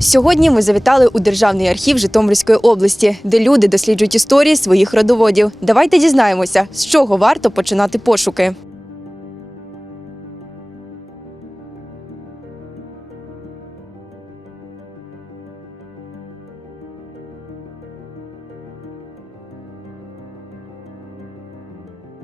Сьогодні ми завітали у Державний архів Житомирської області, де люди досліджують історії своїх родоводів. Давайте дізнаємося, з чого варто починати пошуки.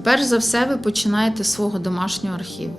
Перш за все, ви починаєте з свого домашнього архіву.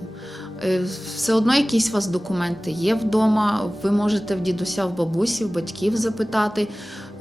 Е, Все одно якісь у вас документи є вдома. Ви можете в дідуся, в бабусі, в батьків запитати,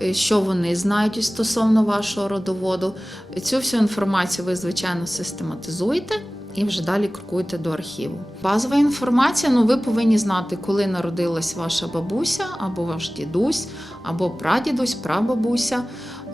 е, що вони знають стосовно вашого родоводу. Цю всю інформацію ви, звичайно, систематизуєте. І вже далі крокуєте до архіву. Базова інформація, ну ви повинні знати, коли народилась ваша бабуся, або ваш дідусь, або прадідусь, прабабуся,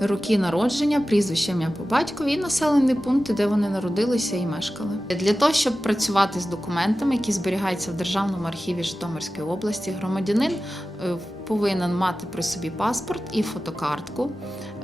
роки народження, прізвище ім'я по батькові і населені пункти, де вони народилися і мешкали. Для того, щоб працювати з документами, які зберігаються в Державному архіві Житомирської області, громадянин е, повинен мати при собі паспорт і фотокартку,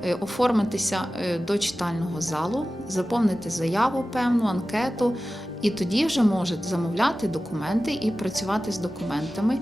е, оформитися е, до читального залу, заповнити заяву, певну анкету. І тоді вже можуть замовляти документи і працювати з документами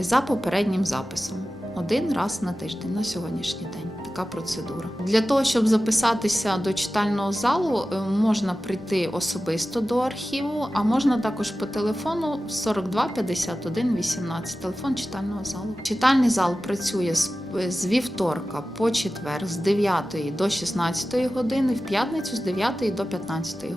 за попереднім записом один раз на тиждень на сьогоднішній день. Така процедура. Для того, щоб записатися до читального залу, е, можна прийти особисто до архіву, а можна також по телефону 42 51 18, телефон читального залу. Читальний зал працює з, з вівторка по четвер з 9 до 16 години, в п'ятницю з 9 до 15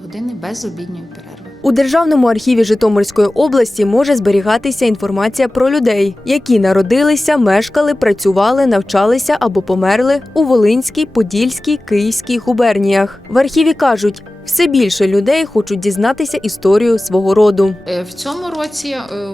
години без обідньої перерви. У Державному архіві Житомирської області може зберігатися інформація про людей, які народилися, мешкали, працювали, навчалися або померли у Волинській, Подільській, Київській губерніях. В архіві кажуть, все більше людей хочуть дізнатися історію свого роду. Е, В цьому році е,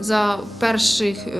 за перших е,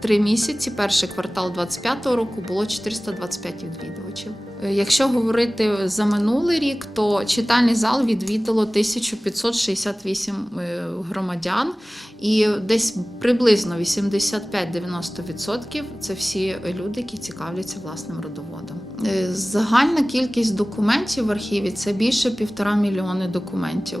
три місяці, перший квартал 25-го року було 425 відвідувачів. Е, Якщо говорити за минулий рік, то читальний зал відвідало 1568 е, громадян, і десь приблизно 85-90% це всі люди, які цікавляться власним родоводом. Е, Загальна кількість документів в архіві це більше півтора мільйони документів.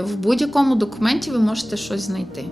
В будь-якому документі ви можете щось знайти.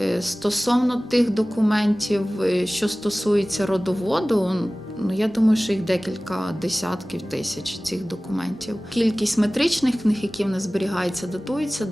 Е, Стосовно тих документів, е, що стосується родоводу, ну я думаю, що їх декілька десятків тисяч цих документів. Кількість метричних книг, які в нас зберігаються, датується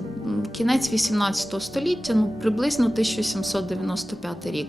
кінець 18 століття, ну приблизно 1795 рік.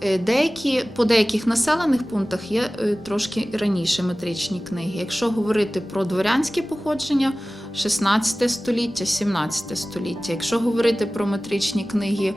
Е, Деякі по деяких населених пунктах є е, трошки раніше метричні книги. Якщо говорити про дворянське походження, 16 століття, 17 століття. Якщо говорити про метричні книги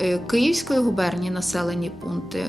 е, Київської губернії, населені пункти,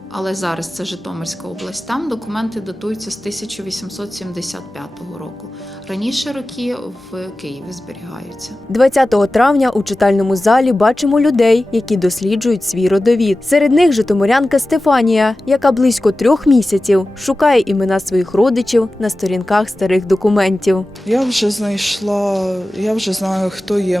але зараз це Житомирська область, там документи датуються з 1875 року. Раніше роки в Києві зберігаються. 20 травня у читальному залі бачимо людей, які досліджують свій родовід. Серед них житомирянка Стефанія, яка близько трьох місяців шукає імена своїх родичів на сторінках старих документів. Я вже знайшла, я вже знаю, хто є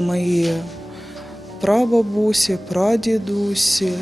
мої прабабусі, прадідусі,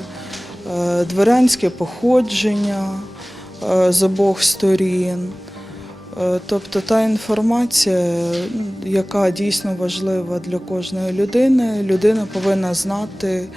дворянське походження е, з обох сторін. Е, Тобто та інформація, яка дійсно важлива для кожної людини, людина повинна знати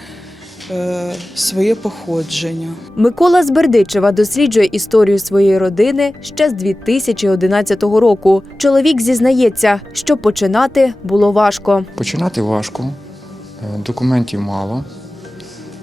е, своє походження. Микола Збердичева досліджує історію своєї родини ще з 2011 року. Чоловік зізнається, що починати було важко. Починати важко, е, документів мало.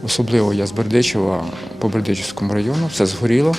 Особливо я з Бердичева по Бердичівському району, все згоріло.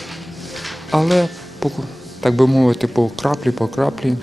Але, так би мовити, по краплі, по краплі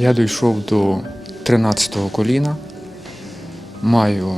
я дійшов до 13-го коліна. Маю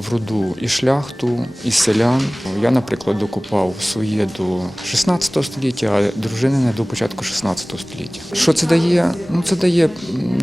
в роду і шляхту, і селян. Я, наприклад, докупав своє до 16 століття, а дружини до початку 16 століття. Що це дає? Ну, це дає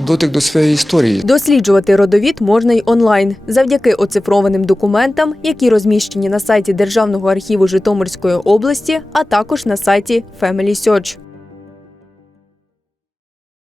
дотик до своєї історії. Досліджувати родовід можна й онлайн завдяки оцифрованим документам, які розміщені на сайті Державного архіву Житомирської області, а також на сайті Family Search.